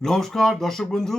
নমস্কার, দর্শক বন্ধু।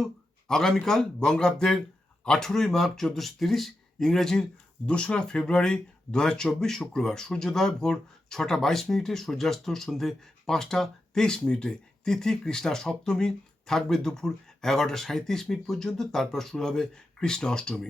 আগামীকাল বঙ্গাব্দের আঠেরোই মার্চ চোদ্দোশো তিরিশ, ইংরেজির দোসরা ফেব্রুয়ারি দু চব্বিশ শুক্রবার। সূর্যোদয় ভোর ছটা বাইশ মিনিটে, সূর্যাস্ত সন্ধে পাঁচটা তেইশ মিনিটে। তিথি কৃষ্ণা সপ্তমী, থাকবে দুপুর এগারোটা সাঁত্রিশ মিনিট পর্যন্ত, তারপর শুরু হবে কৃষ্ণ অষ্টমী।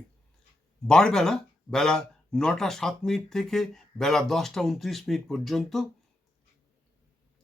বারবেলা, বেলা নটা সাত মিনিট থেকে বেলা দশটা উনত্রিশ মিনিট পর্যন্ত।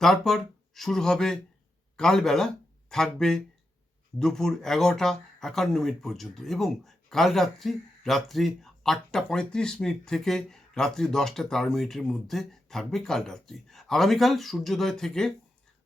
তারপর শুরু হবে কালবেলা থাকবে দুপুর এগারোটা একান্ন মিনিট পর্যন্ত এবং কাল রাত্রি রাত্রি আটটা পঁয়ত্রিশ মিনিট থেকে রাত্রি দশটা তেরো মিনিটের মধ্যে থাকবে কাল রাত্রি। আগামীকাল সূর্যোদয় থেকে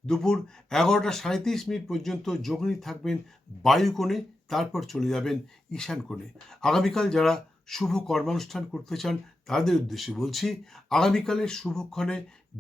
দুপুর এগারোটা সাঁত্রিশ মিনিট পর্যন্ত যোগিনী থাকবেন বায়ুকোণে তারপর চলে যাবেন ঈশান কোণে। আগামীকাল যারা শুভ কর্মানুষ্ঠান করতে চান, তাদের উদ্দেশ্যে বলছি, আগামীকালের শুভক্ষণে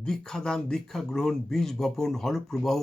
দীক্ষাদান, দীক্ষা গ্রহণ, বীজ বপন হলপ্রবাহ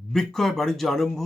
বিক্রয় বাণিজ্য আরম্ভ,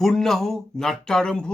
পুণ্যাহ নাট্যারম্ভ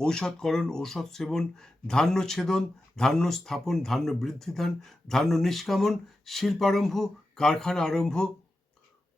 ঔষধকরণ, ঔষধ সেবন, ধান্য ছেদন, ধান্য স্থাপন, ধান্য বৃদ্ধিদান ধান্য নিষ্কামন শিল্পারম্ভ কারখানা আরম্ভ,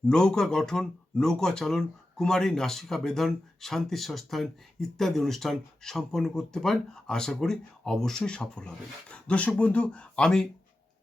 নৌকা গঠন, নৌকা চালন, কুমারী নাসিকা বেদন, শান্তি সস্থান ইত্যাদি অনুষ্ঠান সম্পন্ন করতে পারেন। আশা করি অবশ্যই সফল হবেন। দর্শক বন্ধু, আমি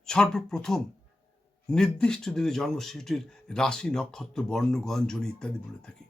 সর্বপ্রথম নির্দিষ্ট দিনে জন্ম শিশুটির রাশি, নক্ষত্র, বর্ণ গঞ্জনী ইত্যাদি বলে থাকি।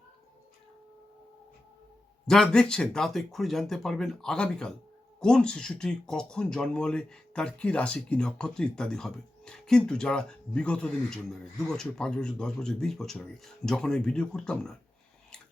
যারা দেখছেন তা তো এক্ষুনি জানতে পারবেন আগামীকাল কোন শিশুটি কখন জন্ম হলে, তার কি রাশি, কি নক্ষত্র ইত্যাদি হবে। কিন্তু যারা বিগত দিনের জন্ম দু বছর, পাঁচ বছর, দশ বছর, বিশ বছর আগে, যখন আমি ভিডিও করতাম না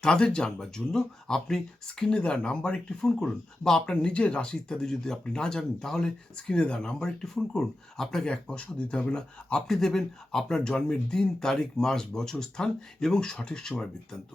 তাদের জানবার জন্য আপনি স্ক্রিনে দেওয়া নাম্বার একটি ফোন করুন বা আপনার নিজের রাশি ইত্যাদি যদি আপনি না জানেন, তাহলে স্ক্রিনে দেওয়া নাম্বার একটি ফোন করুন। আপনাকে এক পয়সাও দিতে হবে না। আপনি দেবেন আপনার জন্মের দিন, তারিখ, মাস, বছর, স্থান এবং সঠিক সময় বৃত্তান্ত।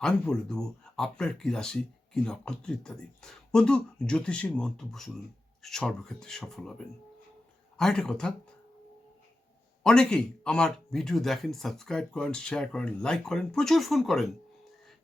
আমি বলে দেবো আপনার কী রাশি, কী নক্ষত্র ইত্যাদি। বন্ধু জ্যোতিষীর মন্তব্য শুনুন। সর্বক্ষেত্রে সফল হবেন। আরেকটা কথা, অনেকেই আমার ভিডিও দেখেন সাবস্ক্রাইব করেন শেয়ার করেন লাইক করেন, প্রচুর ফোন করেন।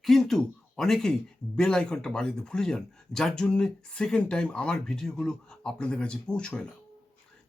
কিন্তু অনেকেই বেল আইকনটা বাজাতে ভুলে যান, যার জন্যে সেকেন্ড টাইম আমার ভিডিওগুলো আপনাদের কাছে পৌঁছয় না।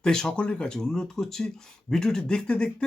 তাই সকলের কাছে অনুরোধ করছি, ভিডিওটি দেখতে দেখতে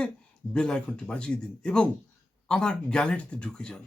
বেল আইকনটি বাজিয়ে দিন এবং আমার গ্যালারিতে ঢুকে যান।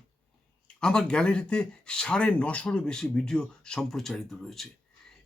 আমার গ্যালারিতে সাড়ে নশোরও বেশি ভিডিও সম্প্রচারিত রয়েছে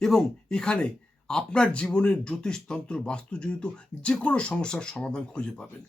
এবং এখানে আপনার জীবনের জ্যোতিষতন্ত্র, বাস্তুজনিত যে কোনো সমস্যার সমাধান খুঁজে পাবেন।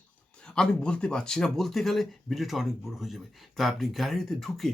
আমি বলতে পারছি না। বলতে গেলে ভিডিওটা অনেক বড় হয়ে যাবে। তাই আপনি গ্যালারিতে ঢুকে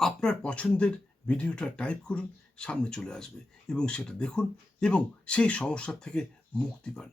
আপনার পছন্দের ভিডিওটা টাইপ করুন, সামনে চলে আসবে এবং সেটা দেখুন এবং সেই সমস্যার থেকে মুক্তি পান।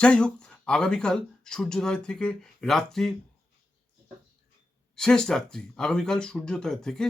যাই হোক, আগামীকাল সূর্যোদয় থেকে রাত্রি, শেষ রাত্রি, আগামীকাল সূর্যোদয় থেকে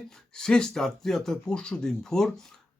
শেষ রাত্রি অর্থাৎ পরশু দিন ভোর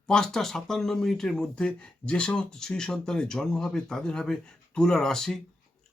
পাঁচটা সাতান্ন মিনিটের মধ্যে যে সমস্ত শ্রী সন্তানের জন্ম হবে, তাদের হবে তুলা রাশি,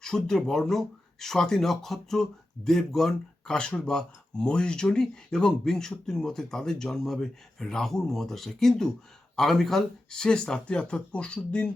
শূদ্র বর্ণ স্বাতি নক্ষত্র, দেবগণ, কাসর বা মহিষজনী এবং বিংশতির মতে তাদের জন্ম হবে রাহুর মহাদশায়। কিন্তু আগামীকাল শেষ রাত্রি অর্থাৎ পরশু দিন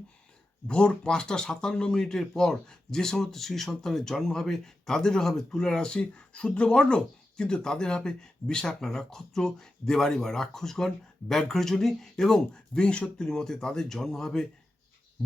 ভোর পাঁচটা সাতান্ন মিনিটের পর যে সমস্ত শ্রী সন্তানের জন্ম হবে তাদেরও হবে তুলা রাশি শূদ্রবর্ণ কিন্তু তাদের হবে বিশাখা নক্ষত্র দেবাড়ি বা রাক্ষসগণ, ব্যাঘ্রজনী এবং বিংশতির মতে তাদের জন্ম হবে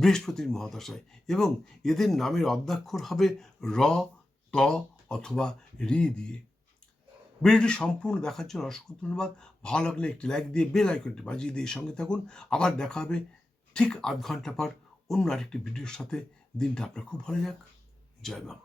বৃহস্পতির মহাদশায় এবং এদের নামের অধ্যাক্ষর হবে র, ত অথবা রি দিয়ে। ভিডিওটি সম্পূর্ণ দেখার জন্য অসংখ্য ধন্যবাদ। ভালো লাগলে একটি লাইক দিয়ে বেল আইকনটি বাজিয়ে দিয়ে সঙ্গে থাকুন। আবার দেখা হবে ঠিক আধ ঘণ্টা পর অন্য আরেকটি ভিডিওর সাথে। দিনটা আপনার খুব ভালো যাক। জয় মা